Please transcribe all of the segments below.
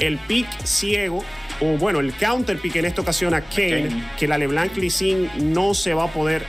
el pick ciego o bueno, el counter pick en esta ocasión a Kane, Kane. que la LeBlanc Lissin no se va a poder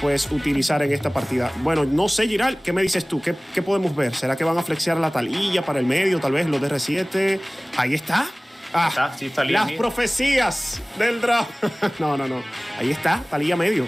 pues utilizar en esta partida. Bueno, no sé, Giral, ¿qué me dices tú? ¿Qué, qué podemos ver? ¿Será que van a flexear la talilla para el medio, tal vez los de R7? Ahí está. Ah, Está, sí, talilla las profecías del draft. no, no, no. Ahí está, talilla medio.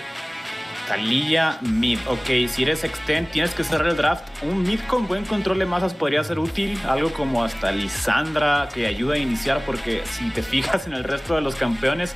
Talilla mid. Ok, si eres extend, tienes que cerrar el draft. Un mid con buen control de masas podría ser útil. Algo como hasta Lisandra que ayuda a iniciar, porque si te fijas en el resto de los campeones,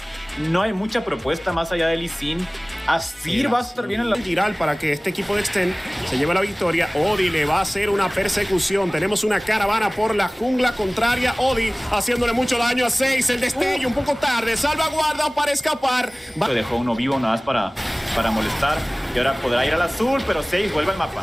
no hay mucha propuesta más allá de Lee Sin. Asir va a estar bien en la. Giral para que este equipo de Extend se lleve la victoria. Odi le va a hacer una persecución. Tenemos una caravana por la jungla contraria. Odi haciéndole mucho daño a 6. El destello un poco tarde. Salvaguarda para escapar. Va- dejó uno vivo nada más para, para molestar. Y ahora podrá ir al azul, pero 6 vuelve al mapa.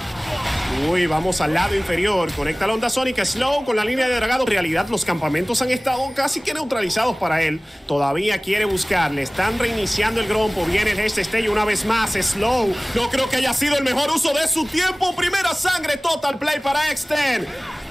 Uy, vamos al lado inferior. Conecta la onda sónica. Slow con la línea de dragado. Realidad, los campamentos han estado casi que neutralizados para él. Todavía quiere buscar. Le están reiniciando el grompo. Viene el este una vez más. Slow. No creo que haya sido el mejor uso de su tiempo. Primera sangre. Total play para Extend.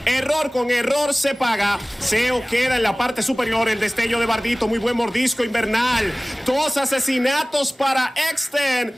Error con error se paga. Seo queda en la parte superior. El destello de Bardito. Muy buen mordisco invernal. Dos asesinatos para Extend.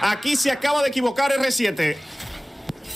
Aquí se acaba de equivocar R7.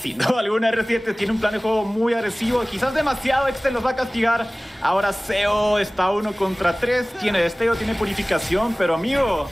Sin duda alguna, R7 tiene un plan de juego muy agresivo. Quizás demasiado Exten los va a castigar. Ahora Seo está uno contra tres. Tiene destello, tiene purificación. Pero amigo,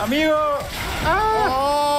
amigo. ¡ah! Oh,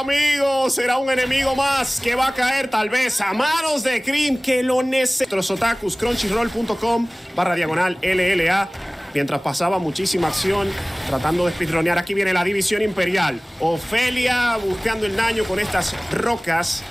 amigo, será un enemigo más que va a caer tal vez a manos de Cream que lo necesita. Otakus, crunchyroll.com barra diagonal LLA. Mientras pasaba muchísima acción tratando de speedronear. Aquí viene la división imperial. Ofelia buscando el daño con estas rocas.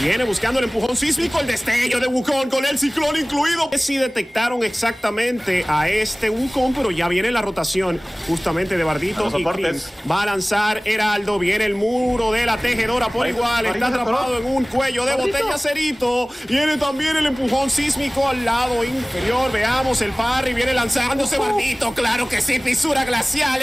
Viene buscando el empujón sísmico, el destello de Wukong con el ciclón incluido. Si detectaron exactamente a este Wukong, pero ya viene la rotación justamente de Bardito y. Va a lanzar Heraldo, viene el muro de la tejedora por igual, está atrapado en un cuello de botella cerito. Viene también el empujón sísmico al lado inferior. Veamos el parry, viene lanzándose Bardito, claro que sí, fisura glacial,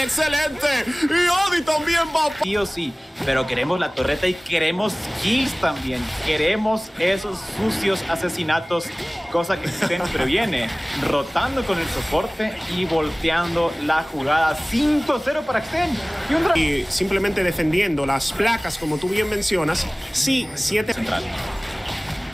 excelente. Y Odi también va Sí o sí. Pero queremos la torreta y queremos kills también. Queremos esos sucios asesinatos. Cosa que Exten previene. Rotando con el soporte y volteando la jugada. 5-0 para Exten. Y un y simplemente defendiendo las placas, como tú bien mencionas. Sí, siete. central.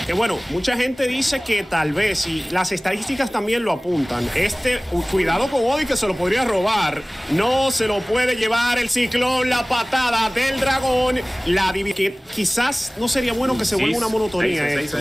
Que bueno, mucha gente dice que tal vez, y las estadísticas también lo apuntan, este, cuidado con Odi que se lo podría robar, no se lo puede llevar el ciclón, la patada del dragón, la que quizás no sería bueno que se vuelva una monotonía esto.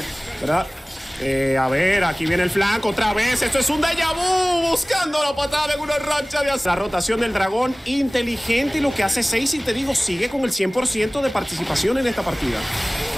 Eh, a ver, aquí viene el flanco otra vez. Esto es un déjà vu buscando la patada en una rancha de La rotación del dragón inteligente y lo que hace 6 y te digo, sigue con el 100% de participación en esta partida.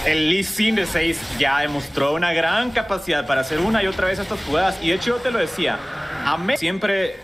El Lee Sin de 6 ya demostró una gran capacidad para hacer una y otra vez estas jugadas. Y de hecho, yo te lo decía, a mí siempre, eh,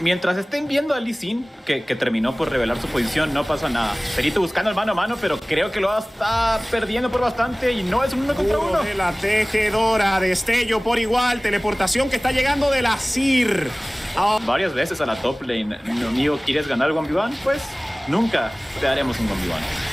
mientras estén viendo a Lee Sin, que, que terminó por revelar su posición, no pasa nada. Perito buscando el mano a mano, pero creo que lo está perdiendo por bastante y no es un uno contra Uno de la tejedora, destello por igual, teleportación que está llegando de la CIR. Ah, Varias veces a la top lane, mi amigo, ¿quieres ganar el 1v1? Pues nunca te daremos un 1v1.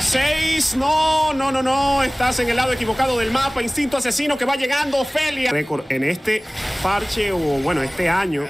Seis, no, no, no, no, estás en el lado equivocado del mapa, instinto asesino que va llegando, Ofelia. Récord en este parche o bueno, este año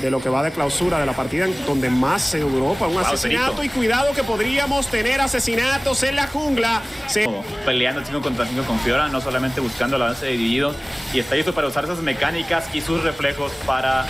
de lo que va de clausura de la partida en donde más se duró para un Wow, asesinato y cuidado que podríamos tener asesinatos en la jungla. Se- peleando 5 contra 5 con Fiora, no solamente buscando el avance de dividido. Y está listo para usar esas mecánicas y sus reflejos para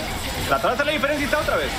tratar de hacer la diferencia otra vez.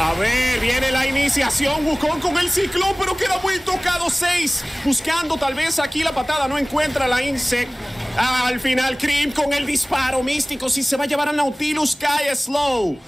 A ver, viene la iniciación. Wukong con el ciclón, pero queda muy tocado. 6. Buscando tal vez aquí la patada. No encuentra la insect. Al final, Cream con el disparo místico. Si se va a llevar al Nautilus, cae slow.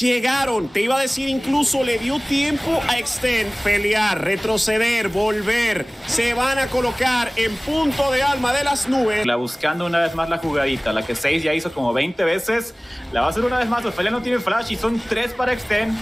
Llegaron, te iba a decir, incluso le dio tiempo a Extend pelear, retroceder, volver. Se van a colocar en punto de alma de las nubes. La buscando una vez más la jugadita, la que 6 ya hizo como 20 veces. La va a hacer una vez más. Ofelia no tiene flash y son 3 para Extend.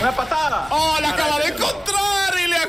Una patada. ¡Oh, la acaba de encontrar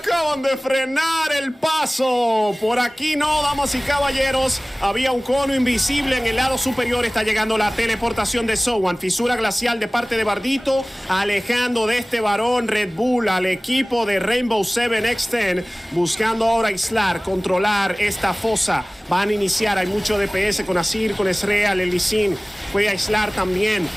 acaban de frenar el paso! Por aquí no, damas y caballeros. Había un cono invisible en el lado superior. Está llegando la teleportación de Sowan. Fisura glacial de parte de Bardito. Alejando de este varón Red Bull al equipo de Rainbow Seven Extend. Buscando ahora aislar, controlar esta fosa. Van a iniciar. Hay mucho DPS con Asir, con Ezreal, el Lee Sin. puede aislar también.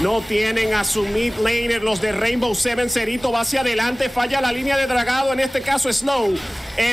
No tienen a su mid laner, los de Rainbow Seven. Cerito va hacia adelante, falla la línea de dragado, en este caso Slow.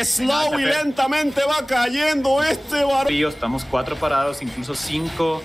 Slow y lentamente va cayendo este varón. Estamos cuatro parados, incluso cinco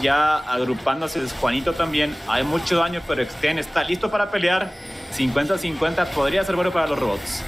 ya agrupándose. Juanito también. Hay mucho daño, pero Exten está listo para pelear. 50-50 podría ser bueno para los robots.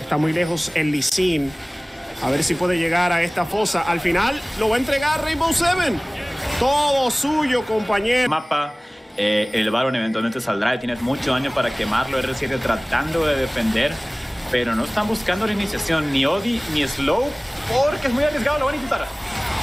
Está muy lejos el Lisin. A ver si puede llegar a esta fosa. Al final lo va a entregar Rainbow Seven. Todo suyo, compañero. Mapa. Eh, el Baron eventualmente saldrá y tiene mucho daño para quemarlo. R7 tratando de defender. Pero no están buscando la iniciación ni Odi ni Slow porque es muy arriesgado. Lo van a intentar.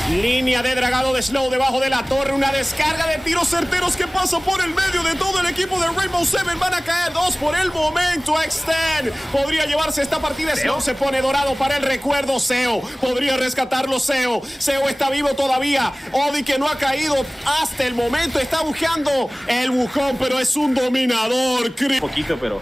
Línea de dragado de Slow debajo de la torre. Una descarga de tiros certeros que pasa por el medio de todo el equipo de Rainbow Seven. Van a caer dos por el momento. Extend podría llevarse esta partida. Slow se pone dorado para el recuerdo. Seo podría rescatarlo. Seo. Seo está vivo todavía. Odi que no ha caído hasta el momento. Está buscando el bujón, pero es un dominador. Un poquito, pero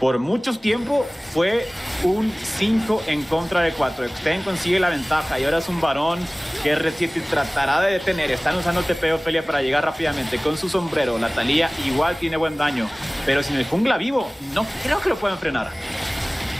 por mucho tiempo fue un 5 en contra de 4. Extend consigue la ventaja y ahora es un varón que R7 tratará de detener. Están usando TP Ophelia para llegar rápidamente con su sombrero. La Talía igual tiene buen daño, pero sin el jungla vivo, no creo que lo puedan frenar.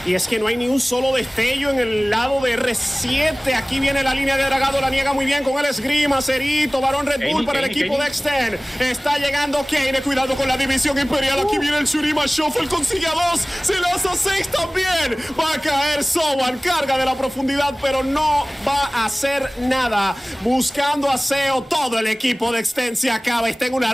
Y es que no hay ni un solo destello en el lado de R7. Aquí viene la línea de dragado, la niega muy bien con el esgrima. Cerito, varón Red Bull para el equipo de Extend. Está llegando Kane, cuidado con la división imperial. Aquí uh. viene el Shurima Shuffle, consigue a dos. Se lanza seis también. Va a caer Soban, carga de la profundidad, pero no va a hacer nada. Buscando a Seo, todo el equipo de Extend se acaba. Está en una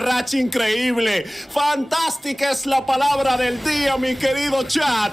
racha increíble. Fantástica es la palabra del día, mi querido chat.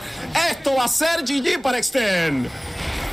Esto va a ser GG para Extend.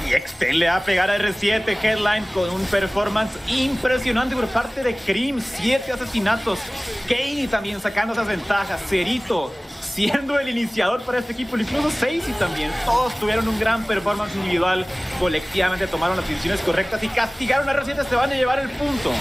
Y Extend le va a pegar a R7 Headline con un performance impresionante por parte de Cream. Siete asesinatos. Katie también sacando esas ventajas. Cerito siendo el iniciador para este equipo. Incluso y también. Todos tuvieron un gran performance individual. Colectivamente tomaron las decisiones correctas y castigaron a R7. Se van a llevar el punto.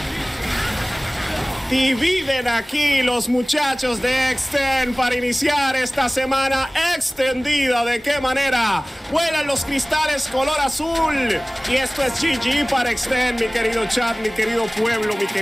Dividen aquí los muchachos de Extend para iniciar esta semana extendida. ¿De qué manera? Vuelan los cristales color azul. Y esto es GG para Extend, mi querido chat, mi querido pueblo, mi querido.